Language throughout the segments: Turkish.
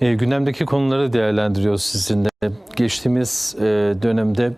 E, gündemdeki konuları değerlendiriyoruz sizinle. Geçtiğimiz e, dönemde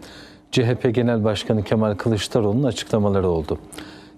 CHP Genel Başkanı Kemal Kılıçdaroğlu'nun açıklamaları oldu.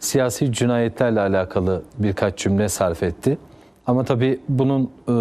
Siyasi cinayetlerle alakalı birkaç cümle sarf etti. Ama tabii bunun e,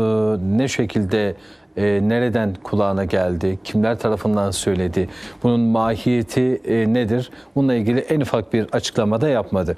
ne şekilde, e, nereden kulağına geldi, kimler tarafından söyledi, bunun mahiyeti e, nedir? Bununla ilgili en ufak bir açıklama da yapmadı.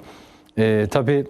E, tabii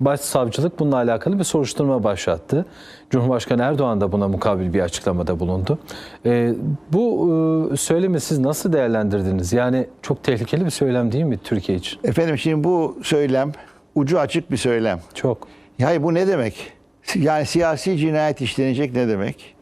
Başsavcılık bununla alakalı bir soruşturma başlattı. Cumhurbaşkanı Erdoğan da buna mukabil bir açıklamada bulundu. Ee, bu e, söylemi siz nasıl değerlendirdiniz? Yani çok tehlikeli bir söylem değil mi Türkiye için? Efendim şimdi bu söylem ucu açık bir söylem. Çok. Yani bu ne demek? Yani siyasi cinayet işlenecek ne demek?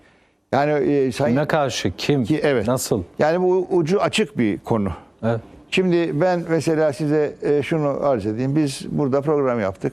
Yani e, sayın Kime karşı, kim, Ki- evet. nasıl? yani bu ucu açık bir konu. Evet. Şimdi ben mesela size e, şunu arz edeyim. Biz burada program yaptık.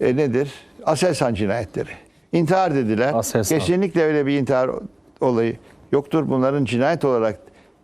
E, nedir? Aselsan cinayetleri. İntihar dediler. Aselsan. Kesinlikle öyle bir intihar olayı yoktur. Bunların cinayet olarak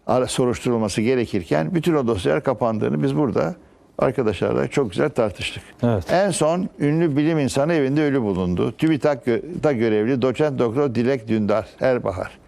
ara- soruşturulması gerekirken bütün o dosyalar kapandığını biz burada arkadaşlarla çok güzel tartıştık. Evet. En son ünlü bilim insanı evinde ölü bulundu. TÜBİTAK'ta görevli doçent doktor Dilek Dündar Erbahar.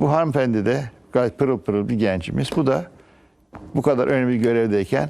Bu hanımefendi de gayet pırıl pırıl bir gencimiz. Bu da bu kadar önemli bir görevdeyken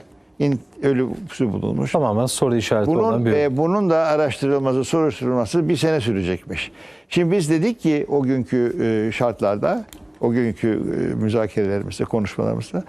ölüsü bulunmuş. Tamamen soru işareti olan Bunun, bir e, bunun da araştırılması, soruşturulması bir sene sürecekmiş. Şimdi biz dedik ki o günkü e, şartlarda, o günkü e, müzakerelerimizde, konuşmalarımızda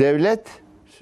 devlet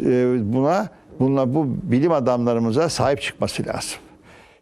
e, buna, bununla bu bilim adamlarımıza sahip çıkması lazım.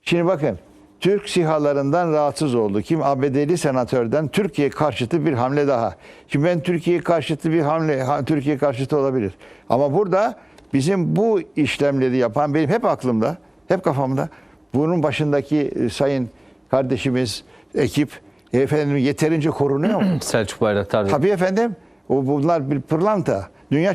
Şimdi bakın, Türk sihalarından rahatsız oldu. Kim? ABD'li senatörden Türkiye karşıtı bir hamle daha. Şimdi ben Türkiye karşıtı bir hamle, ha, Türkiye karşıtı olabilir. Ama burada bizim bu işlemleri yapan benim hep aklımda, hep kafamda. Bunun başındaki e, sayın kardeşimiz, ekip efendim yeterince korunuyor mu? Selçuk Bayraktar. Tabii efendim. O bunlar bir pırlanta. Dünya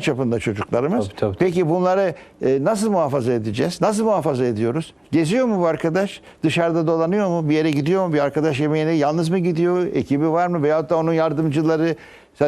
çapında çocuklarımız. Tabii, tabii. Peki bunları e, nasıl muhafaza edeceğiz? Nasıl muhafaza ediyoruz? Geziyor mu bu arkadaş? Dışarıda dolanıyor mu? Bir yere gidiyor mu? Bir arkadaş yemeğine yalnız mı gidiyor? Ekibi var mı? Veyahut da onun yardımcıları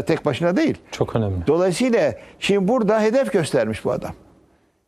tek başına değil. Çok önemli. Dolayısıyla şimdi burada hedef göstermiş bu adam.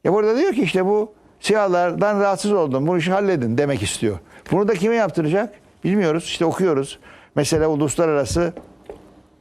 Ya burada diyor ki işte bu siyahlardan rahatsız oldum. Bu işi halledin demek istiyor. Bunu da kime yaptıracak? Bilmiyoruz. İşte okuyoruz. Mesela uluslararası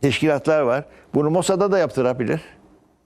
teşkilatlar var. Bunu Mossad'a da yaptırabilir.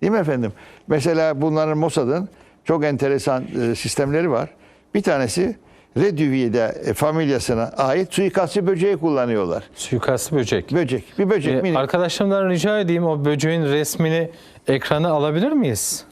Değil mi efendim? Mesela bunların Mossad'ın çok enteresan e, sistemleri var. Bir tanesi Redüviye'de e, familyasına ait suikastçı böceği kullanıyorlar. Suikastlı böcek. Böcek. Bir böcek Ee, minik. arkadaşlarımdan rica edeyim o böceğin resmini ekrana alabilir miyiz?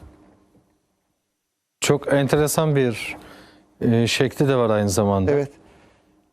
Çok enteresan bir e, şekli de var aynı zamanda. Evet.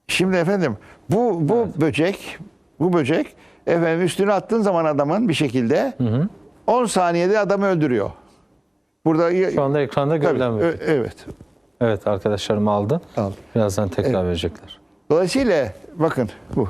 Şimdi efendim bu bu böcek bu böcek efendim üstüne attığın zaman adamın bir şekilde 10 saniyede adamı öldürüyor. Burada Şu anda ekranda Tabii, görülen böcek. evet. Evet arkadaşlarım aldı. Aldı. Birazdan tekrar verecekler. Dolayısıyla bakın bu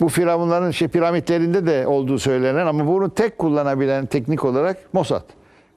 bu firavunların şey piramitlerinde de olduğu söylenen ama bunu tek kullanabilen teknik olarak Mossad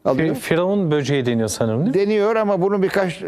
alıyor. Fi- Firavun böceği deniyor sanırım değil mi? deniyor ama bunun birkaç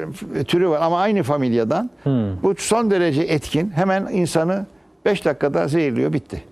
türü var ama aynı familyadan. Bu son derece etkin. Hemen insanı 5 dakikada zehirliyor bitti.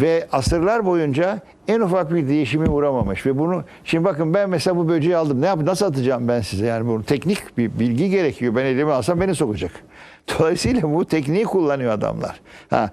Ve asırlar boyunca en ufak bir değişimi uğramamış ve bunu şimdi bakın ben mesela bu böceği aldım. Ne yap nasıl atacağım ben size? Yani bunu teknik bir bilgi gerekiyor. Ben elime alsam beni sokacak. Dolayısıyla bu tekniği kullanıyor adamlar. Ha.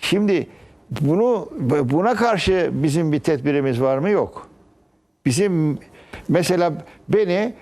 Şimdi bunu buna karşı bizim bir tedbirimiz var mı? Yok. Bizim mesela beni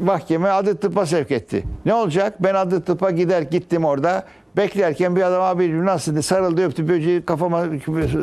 mahkeme adı tıpa sevk etti. Ne olacak? Ben adı tıpa gider gittim orada. Beklerken bir adam abi nasıl sarıldı öptü böceği kafama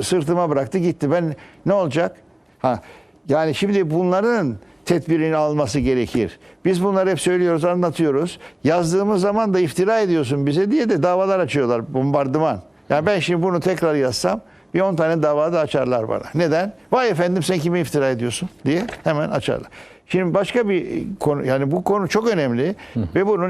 sırtıma bıraktı gitti. Ben ne olacak? Ha yani şimdi bunların tedbirini alması gerekir. Biz bunları hep söylüyoruz, anlatıyoruz. Yazdığımız zaman da iftira ediyorsun bize diye de davalar açıyorlar, bombardıman. Yani ben şimdi bunu tekrar yazsam bir 10 tane dava da açarlar bana. Neden? Vay efendim sen kime iftira ediyorsun diye hemen açarlar. Şimdi başka bir konu yani bu konu çok önemli ve bunun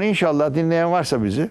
inşallah dinleyen varsa bizi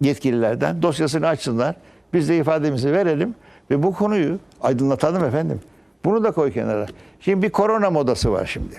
yetkililerden dosyasını açsınlar. Biz de ifademizi verelim ve bu konuyu aydınlatalım efendim. Bunu da koy kenara. Şimdi bir korona modası var şimdi.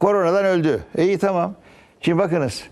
Koronadan öldü. E, İyi tamam. Şimdi bakınız.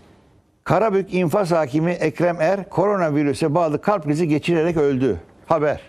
Karabük infaz hakimi Ekrem Er koronavirüse bağlı kalp krizi geçirerek öldü. Haber.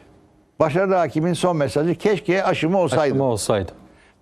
Başarılı hakimin son mesajı keşke aşımı olsaydı. Aşımı olsaydı.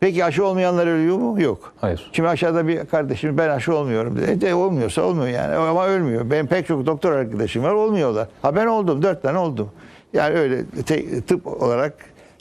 Peki aşı olmayanlar ölüyor mu? Yok. Hayır. Şimdi aşağıda bir kardeşim ben aşı olmuyorum dedi. E olmuyorsa olmuyor yani ama ölmüyor. Benim pek çok doktor arkadaşım var olmuyorlar. Ha ben oldum. Dört tane oldum. Yani öyle te- tıp olarak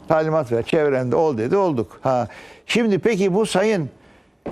talimat ver. Çevrende ol dedi olduk. Ha. Şimdi peki bu sayın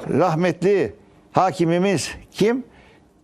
rahmetli hakimimiz kim?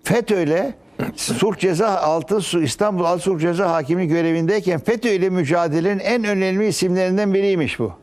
FETÖ'yle sulh ceza altı Su- İstanbul Altı Sulh Ceza Hakimi görevindeyken FETÖ ile mücadelenin en önemli isimlerinden biriymiş bu.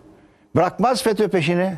Bırakmaz FETÖ peşini.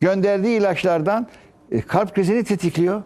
Gönderdiği ilaçlardan e, kalp krizini tetikliyor.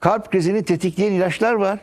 Kalp krizini tetikleyen ilaçlar var.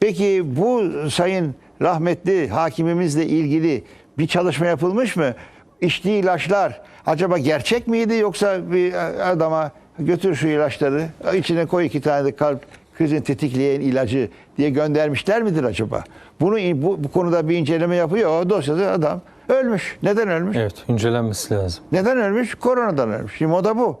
Peki bu sayın rahmetli hakimimizle ilgili bir çalışma yapılmış mı? İçtiği ilaçlar acaba gerçek miydi yoksa bir adama götür şu ilaçları içine koy iki tane de kalp krizini tetikleyen ilacı diye göndermişler midir acaba? Bunu bu, bu konuda bir inceleme yapıyor. O dosyada adam ölmüş. Neden ölmüş? Evet, incelenmesi lazım. Neden ölmüş? Koronadan ölmüş. Şimdi o da bu.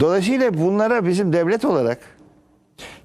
Dolayısıyla bunlara bizim devlet olarak,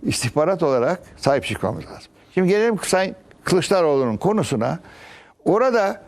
istihbarat olarak sahip çıkmamız lazım. Şimdi gelelim Sayın Kılıçdaroğlu'nun konusuna. Orada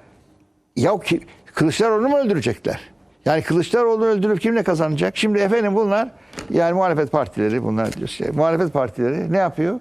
ya ki, Kılıçdaroğlu'nu mu öldürecekler? Yani Kılıçdaroğlu'nu öldürüp kimle kazanacak? Şimdi efendim bunlar yani muhalefet partileri bunlar diyor. Şey, muhalefet partileri ne yapıyor?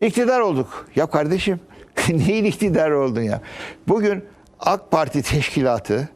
İktidar olduk. Ya kardeşim neyin iktidar oldun ya? Bugün AK Parti teşkilatı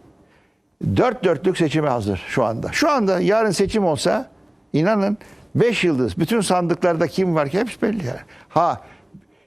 dört dörtlük seçime hazır şu anda. Şu anda yarın seçim olsa inanın 5 yıldız bütün sandıklarda kim var ki hepsi belli yani. Ha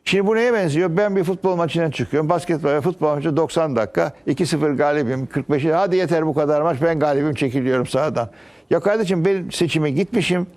Şimdi bu neye benziyor? Ben bir futbol maçına çıkıyorum. Basketbol ve futbol maçı 90 dakika. 2-0 galibim. 45'e hadi yeter bu kadar maç. Ben galibim çekiliyorum sahadan. Ya kardeşim ben seçime gitmişim.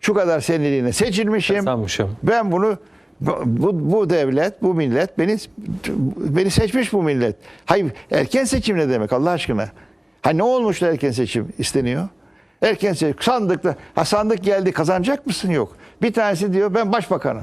Şu kadar seneliğine seçilmişim. Kazanmışım. Ben bunu bu, bu devlet, bu millet beni beni seçmiş bu millet. Hayır erken seçim ne demek Allah aşkına? Ha ne olmuş erken seçim isteniyor? Erken seçim sandıkta ha sandık geldi kazanacak mısın? Yok. Bir tanesi diyor ben başbakanım.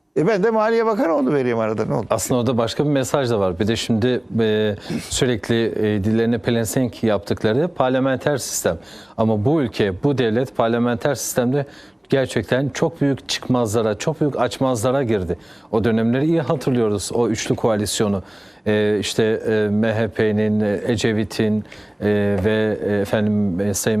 E ben de Maliye Bakanı oldu vereyim arada ne oldu? Aslında orada başka bir mesaj da var. Bir de şimdi e, sürekli e, dillerine pelesenk yaptıkları parlamenter sistem. Ama bu ülke, bu devlet parlamenter sistemde gerçekten çok büyük çıkmazlara, çok büyük açmazlara girdi. O dönemleri iyi hatırlıyoruz. O üçlü koalisyonu. E, işte e, MHP'nin, e, Ecevit'in e, ve e, efendim e, Sayın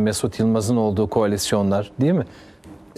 Mesut Yılmaz'ın olduğu koalisyonlar değil mi?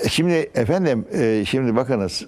E Şimdi efendim e, şimdi bakınız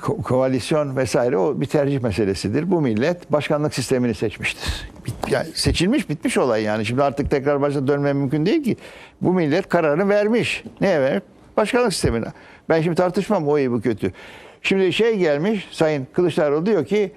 ko- koalisyon vesaire o bir tercih meselesidir. Bu millet başkanlık sistemini seçmiştir. Bit- Yani seçilmiş bitmiş olay yani. Şimdi artık tekrar başa dönme mümkün değil ki. Bu millet kararını vermiş. Neye vermiş? Başkanlık sistemine. Ben şimdi tartışmam o iyi bu kötü. Şimdi şey gelmiş Sayın Kılıçdaroğlu diyor ki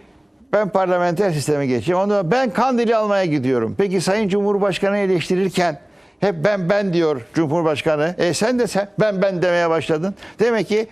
ben parlamenter sisteme geçeceğim. Ondan ben Kandil'i almaya gidiyorum. Peki Sayın Cumhurbaşkanı eleştirirken hep ben ben diyor Cumhurbaşkanı. E sen de sen ben ben demeye başladın. Demek ki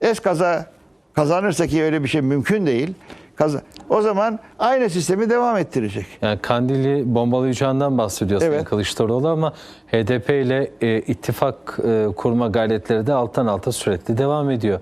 es kaza kazanırsa ki öyle bir şey mümkün değil. Kaza, o zaman aynı sistemi devam ettirecek. Yani Kandil'i bombalayacağından bahsediyor Evet. Kılıçdaroğlu ama HDP ile e, ittifak e, kurma gayretleri de alttan alta sürekli devam ediyor.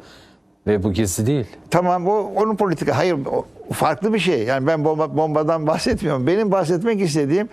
Ve bu gizli değil. Tamam o onun politika. Hayır o farklı bir şey. Yani ben bomba, bombadan bahsetmiyorum. Benim bahsetmek istediğim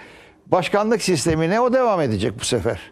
başkanlık sistemine o devam edecek bu sefer.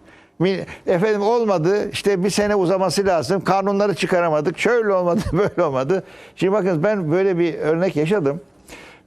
Efendim olmadı işte bir sene uzaması lazım. Kanunları çıkaramadık. Şöyle olmadı böyle olmadı. Şimdi bakın ben böyle bir örnek yaşadım.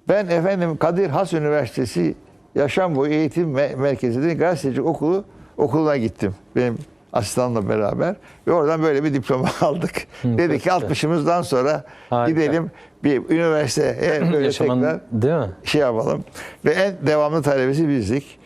Ben efendim Kadir Has Üniversitesi Yaşam Boyu Eğitim Me- Merkezi'nin gazetecilik okulu okuluna gittim. Benim asistanla beraber ve oradan böyle bir diploma aldık. Dedik ki 60'ımızdan sonra Harika. gidelim bir üniversiteye böyle Yaşaman tekrar değil mi? şey yapalım. Ve en devamlı talebesi bizdik.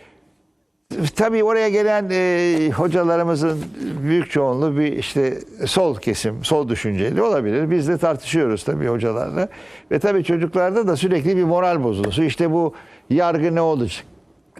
Tabii oraya gelen e, hocalarımızın büyük çoğunluğu bir işte sol kesim, sol düşünceli olabilir. Biz de tartışıyoruz tabii hocalarla. Ve tabii çocuklarda da sürekli bir moral bozulması. İşte bu yargı ne olacak?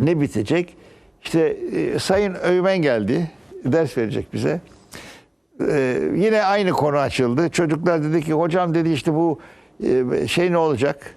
Ne bitecek? İşte e, Sayın Övmen geldi. Ders verecek bize. Ee, yine aynı konu açıldı. Çocuklar dedi ki hocam dedi işte bu e, şey ne olacak?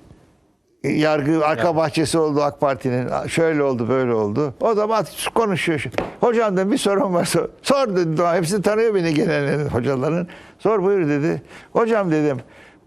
Yargı arka bahçesi oldu AK Parti'nin. Şöyle oldu böyle oldu. O zaman konuşuyor. Hocam dedim bir sorun var. Sor, sor dedim. Hepsi tanıyor beni genel hocaların. Sor buyur dedi. Hocam dedim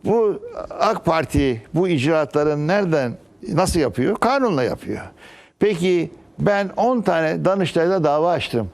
bu AK Parti bu icraatların nereden nasıl yapıyor? Kanunla yapıyor. Peki ben 10 tane Danıştay'da dava açtım.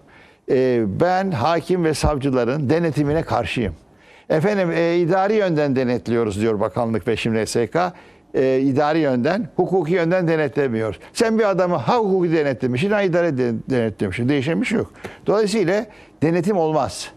Ee, ben hakim ve savcıların denetimine karşıyım. Efendim e, idari yönden denetliyoruz diyor bakanlık ve şimdi SK. E, idari yönden, hukuki yönden denetlemiyor. Sen bir adamı ha hukuki denetlemişsin, ha idare de- denetlemişsin. Değişen bir şey yok. Dolayısıyla denetim olmaz.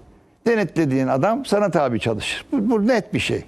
Denetlediğin adam sana tabi çalışır. Bu, bu net bir şey.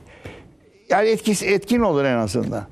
Yani etkisi etkin olur en azından.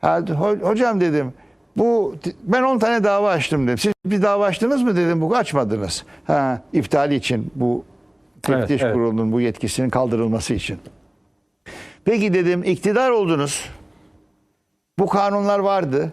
Ha, ho- hocam dedim bu ben 10 tane dava açtım dedim. Siz bir dava açtınız mı dedim. Bu açmadınız. Ha, iptali için bu teftiş Evet, evet. kurulunun bu yetkisinin kaldırılması için. Peki dedim iktidar oldunuz. Bu kanunlar vardı.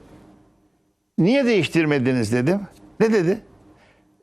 Niye değiştirmediniz dedim. Ne dedi?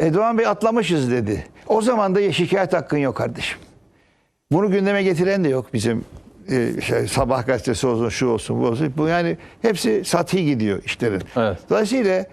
Erdoğan Bey atlamışız dedi. O zaman da şikayet hakkın yok kardeşim. Bunu gündeme getiren de yok bizim e, şey, sabah gazetesi olsun şu olsun bu olsun. Bu yani hepsi sathi gidiyor işlerin. Evet. Dolayısıyla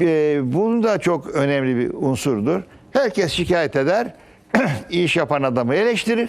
e, bunun da çok önemli bir unsurdur. Herkes şikayet eder, iş yapan adamı eleştirir.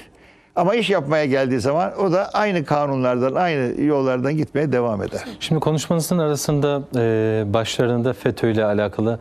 Ama iş yapmaya geldiği zaman o da aynı kanunlardan, aynı yollardan gitmeye devam eder. Şimdi konuşmanızın arasında e, başlarında FETÖ ile alakalı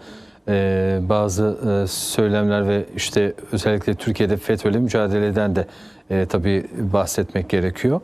e, bazı e, söylemler ve işte özellikle Türkiye'de FETÖ ile mücadeleden de e, tabii bahsetmek gerekiyor.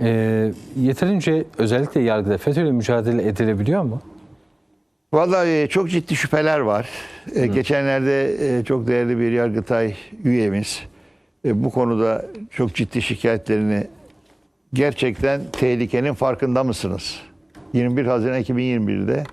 E, yeterince özellikle yargıda FETÖ ile mücadele edilebiliyor mu? Vallahi e, çok ciddi şüpheler var. E, geçenlerde e, çok değerli bir Yargıtay üyemiz e, bu konuda çok ciddi şikayetlerini gerçekten tehlikenin farkında mısınız? 21 Haziran 2021'de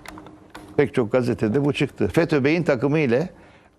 pek çok gazetede bu çıktı. FETÖ Bey'in takımı ile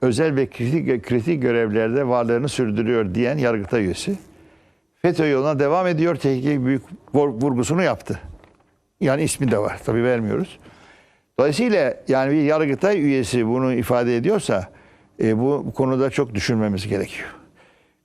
özel ve kritik, kritik görevlerde varlığını sürdürüyor diyen Yargıtay üyesi. FETÖ yoluna devam ediyor tehlike büyük vur- vurgusunu yaptı. Yani ismi de var tabii vermiyoruz. Dolayısıyla yani bir Yargıtay üyesi bunu ifade ediyorsa e, bu konuda çok düşünmemiz gerekiyor.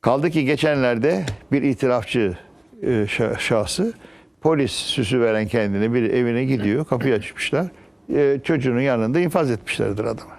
Kaldı ki geçenlerde bir itirafçı e, şa- şahsı polis süsü veren kendine bir evine gidiyor. Kapıyı açmışlar. E, çocuğunun yanında infaz etmişlerdir adamı.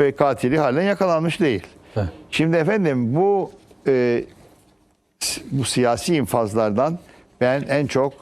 Ve katili halen yakalanmış değil. Şimdi efendim bu e, bu siyasi infazlardan ben en çok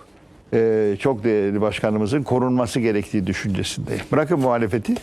e, çok değerli başkanımızın korunması gerektiği düşüncesindeyim. Bırakın muhalefeti.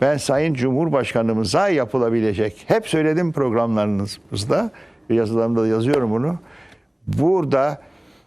Ben Sayın Cumhurbaşkanımıza yapılabilecek, hep söyledim programlarınızda ve yazılarımda da yazıyorum bunu. Burada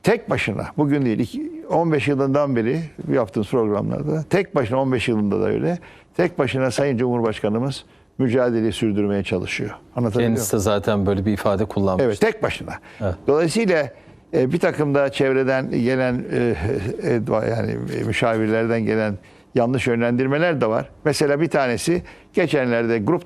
tek başına, bugün değil, iki- 15 yılından beri yaptığımız programlarda, tek başına 15 yılında da öyle, tek başına Sayın Cumhurbaşkanımız mücadeleyi sürdürmeye çalışıyor. Anlatabiliyor? Kendisi de zaten böyle bir ifade kullanmış. Evet tek başına. Evet. Dolayısıyla e, bir takım da çevreden gelen e, e, yani müşavirlerden gelen yanlış yönlendirmeler de var. Mesela bir tanesi geçenlerde grup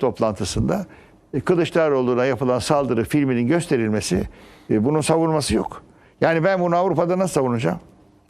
toplantısında e, Kılıçdaroğlu'na yapılan saldırı filminin gösterilmesi e, bunun savunması yok. Yani ben bunu Avrupa'da nasıl savunacağım?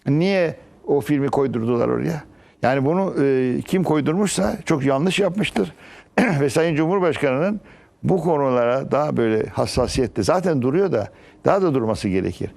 Niye o filmi koydurdular oraya? Yani bunu e, kim koydurmuşsa çok yanlış yapmıştır. Ve Sayın Cumhurbaşkanı'nın bu konulara daha böyle hassasiyette zaten duruyor da daha da durması gerekir.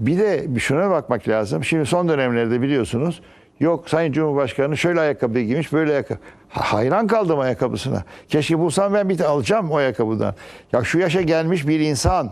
Bir de şuna bakmak lazım. Şimdi son dönemlerde biliyorsunuz yok Sayın Cumhurbaşkanı şöyle ayakkabı giymiş böyle ayakkabı. Ha- Hayran kaldım ayakkabısına. Keşke bulsam ben bir tane alacağım o ayakkabıdan. Ya şu yaşa gelmiş bir insan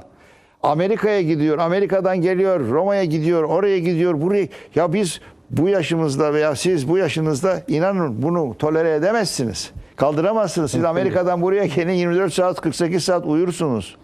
Amerika'ya gidiyor, Amerika'dan geliyor, Roma'ya gidiyor, oraya gidiyor, buraya. Ya biz bu yaşımızda veya siz bu yaşınızda inanın bunu tolere edemezsiniz. Kaldıramazsınız. Siz Amerika'dan buraya gelin 24 saat 48 saat uyursunuz.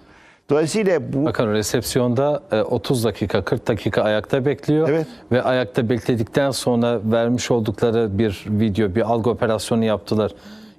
Dolayısıyla bu Bakın resepsiyonda e, 30 dakika 40 dakika ayakta bekliyor Evet. ve ayakta bekledikten sonra vermiş oldukları bir video bir algı operasyonu yaptılar.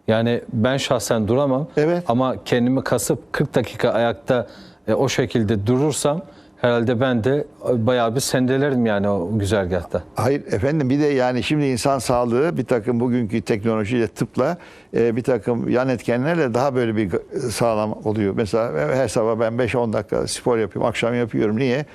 Yani ben şahsen duramam Evet. ama kendimi kasıp 40 dakika ayakta e, o şekilde durursam herhalde ben de bayağı bir sendelerim yani o güzergahta. Hayır efendim bir de yani şimdi insan sağlığı bir takım bugünkü teknolojiyle tıpla e, bir takım yan etkenlerle daha böyle bir sağlam oluyor. Mesela her sabah ben 5-10 dakika spor yapıyorum, akşam yapıyorum. Niye?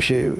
Şey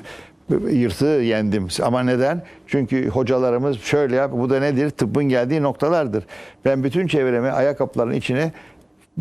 yırtığı yendim. Ama neden? Çünkü hocalarımız şöyle yap, bu da nedir? Tıbbın geldiği noktalardır. Ben bütün çevremi ayakkabıların içine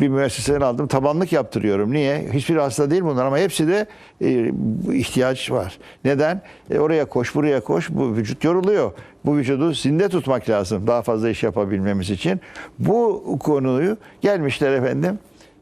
bir müesseseden aldım. Tabanlık yaptırıyorum. Niye? Hiçbir hasta değil bunlar ama hepsi de e, ihtiyaç var. Neden? E, oraya koş, buraya koş. Bu vücut yoruluyor. Bu vücudu zinde tutmak lazım daha fazla iş yapabilmemiz için. Bu konuyu gelmişler efendim.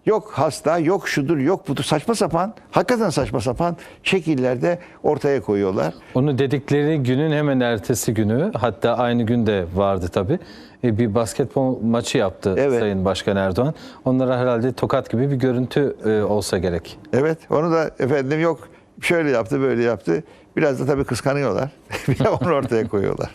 Yok hasta, yok şudur, yok budur. Saçma sapan, hakikaten saçma sapan şekillerde ortaya koyuyorlar. Onu dedikleri günün hemen ertesi günü hatta aynı günde vardı tabii. Bir basketbol maçı yaptı Evet. Sayın Başkan Erdoğan. Onlara herhalde tokat gibi bir görüntü e, olsa gerek. Evet, onu da efendim yok şöyle yaptı, böyle yaptı. Biraz da tabii kıskanıyorlar. bir de onu ortaya koyuyorlar.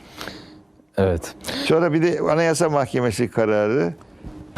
Evet. Sonra bir de Anayasa Mahkemesi kararı.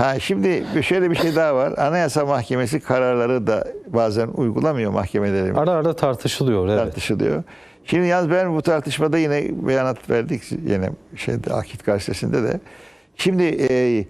Ha şimdi şöyle bir şey daha var. Anayasa Mahkemesi kararları da bazen uygulamıyor mahkemelerimiz. Ara ara tartışılıyor. Evet. tartışılıyor. Şimdi yalnız ben bu tartışmada yine beyanat verdik yine şeyde Akit gazetesinde de. Şimdi e,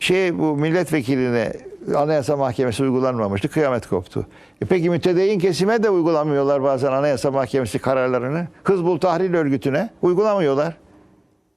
şey bu milletvekiline Anayasa Mahkemesi uygulanmamıştı. Kıyamet koptu. E peki mütedeyyin kesime de uygulamıyorlar bazen Anayasa Mahkemesi kararlarını. Hızbul Tahrir Örgütü'ne uygulamıyorlar.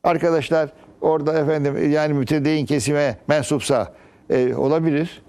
Arkadaşlar orada efendim yani mütedeyyin kesime mensupsa e, olabilir.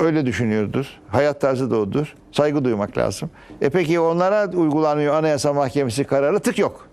Öyle düşünüyordur. Hayat tarzı da odur. Saygı duymak lazım. E peki onlara uygulanıyor Anayasa Mahkemesi kararı tık yok.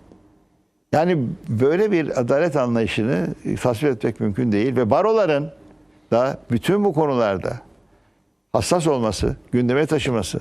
Yani böyle bir adalet anlayışını tasvir etmek mümkün değil ve baroların da bütün bu konularda hassas olması, gündeme taşıması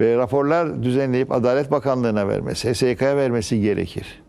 ve raporlar düzenleyip Adalet Bakanlığı'na vermesi, SSK'ya vermesi gerekir.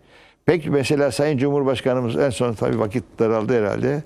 Peki mesela Sayın Cumhurbaşkanımız en son tabii vakit daraldı herhalde.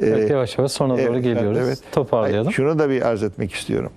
Evet, Ee, yavaş yavaş sona doğru Evet, geliyoruz. evet. Toparlayalım. Hayır, Şunu da bir arz etmek istiyorum.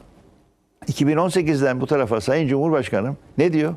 2018'den bu tarafa Sayın Cumhurbaşkanım ne diyor?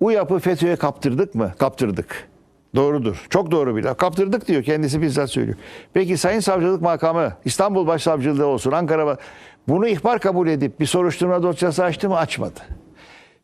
UYAP'ı FETÖ'ye kaptırdık mı? Kaptırdık. Doğrudur. Çok doğru bir laf. Kaptırdık diyor. Kendisi bizzat söylüyor. Peki Sayın Savcılık Makamı İstanbul Başsavcılığı olsun Ankara bunu ihbar kabul edip bir soruşturma dosyası açtı mı? Açmadı.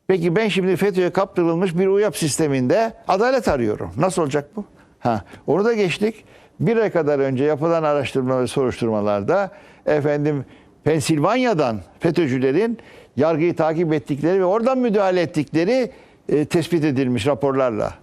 Peki ben şimdi FETÖ'ye kaptırılmış bir UYAP sisteminde adalet arıyorum. Nasıl olacak bu? Ha, onu da geçtik. Bir ay kadar önce yapılan araştırma ve soruşturmalarda efendim Pensilvanya'dan FETÖ'cülerin yargıyı takip ettikleri ve oradan müdahale ettikleri e, tespit edilmiş raporlarla.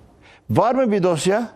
Var mı bir dosya?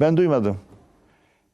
Ben duymadım.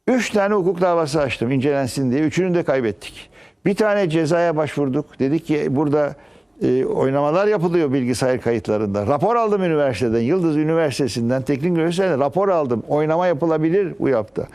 Üç tane hukuk davası açtım incelensin diye. Üçünü de kaybettik. Bir tane cezaya başvurduk. Dedik ki burada e, oynamalar yapılıyor bilgisayar kayıtlarında. Rapor aldım üniversiteden. Yıldız Üniversitesi'nden teknik üniversiteden rapor aldım. Oynama yapılabilir bu yaptı.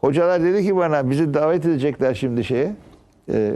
Hocalar dedi ki bana bizi davet edecekler şimdi şeye. E,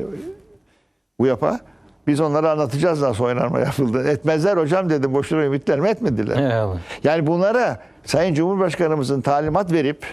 UYAP'a. Biz onlara anlatacağız nasıl oynanma yapıldı. Etmezler hocam dedim. Boşuna ümitler mi etmediler? Eyvallah. Yani bunlara Sayın Cumhurbaşkanımızın talimat verip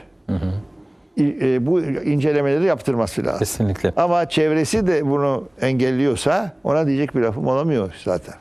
e, bu incelemeleri yaptırması lazım. Kesinlikle. Ama çevresi de bunu engelliyorsa ona diyecek bir lafım olamıyor zaten.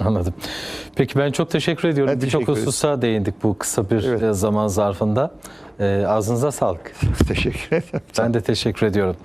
Anladım. Peki ben çok teşekkür ediyorum. Birçok hususa değindik bu kısa bir Evet. e, zaman zarfında. E, ağzınıza sağlık. Teşekkür ederim. Ben de teşekkür ediyorum.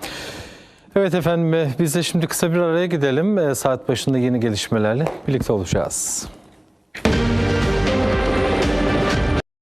Evet efendim e, biz de şimdi kısa bir araya gidelim. E, Saat başında yeni gelişmelerle birlikte olacağız.